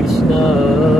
Krishna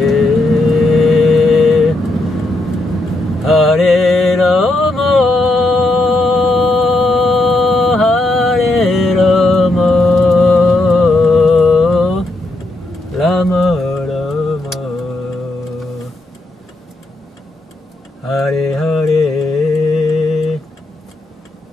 ハレハレ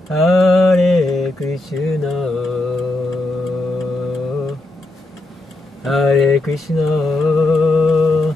ハレクリシュナハレクリシュナ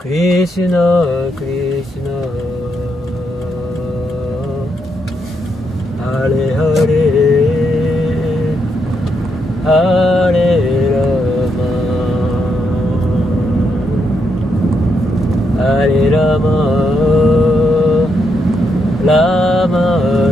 クリシュナクリシュナハレハレハレラマハレラマラマ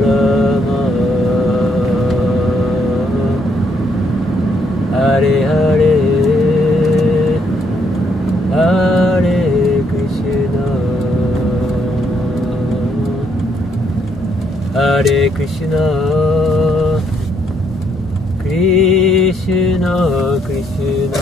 ラマ。あれあれ。あれクシュナ。あれクシュナ。クリシュナクリシュナ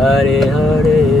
あれあれ。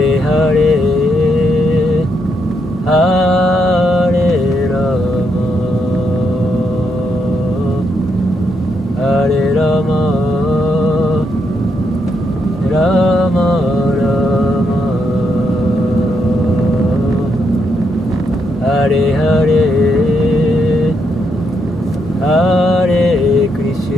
Hare Hare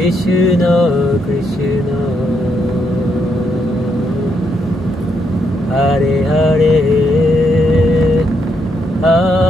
クリシュナクリあれあれあれ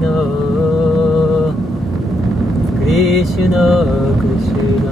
クリシュナクシュナ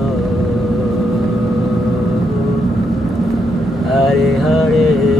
ハレハレ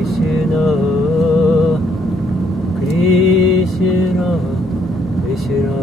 Krishna Krishna Krishna.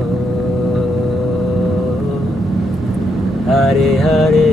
Hare Hare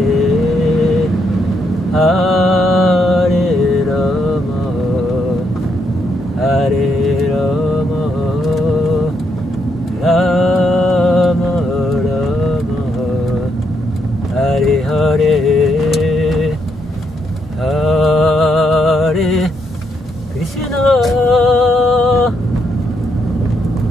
Hare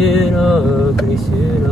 シュラクリシュラ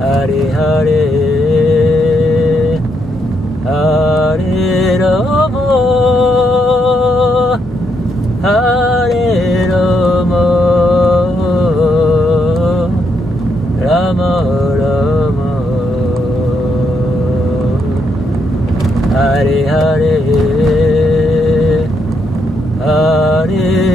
ハリハリ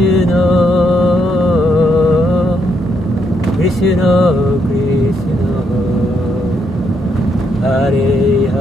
シュナクリシュナクリシュナハレイハ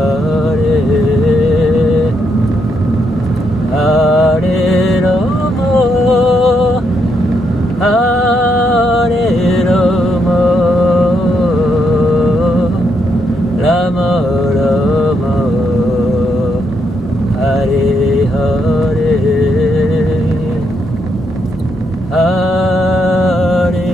レイハレラマハレ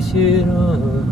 白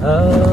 呃